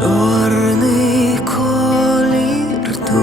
Чорний колір то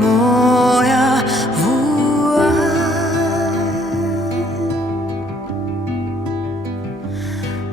моя вуаль.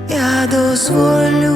Я дозволю,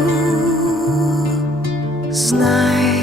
знай,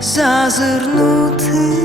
зазирнути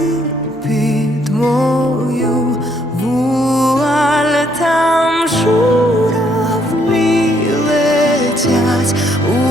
під мою вуаль. Там журавлі летять у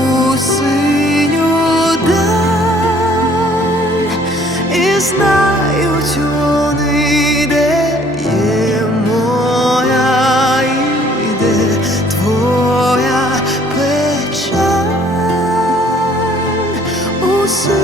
say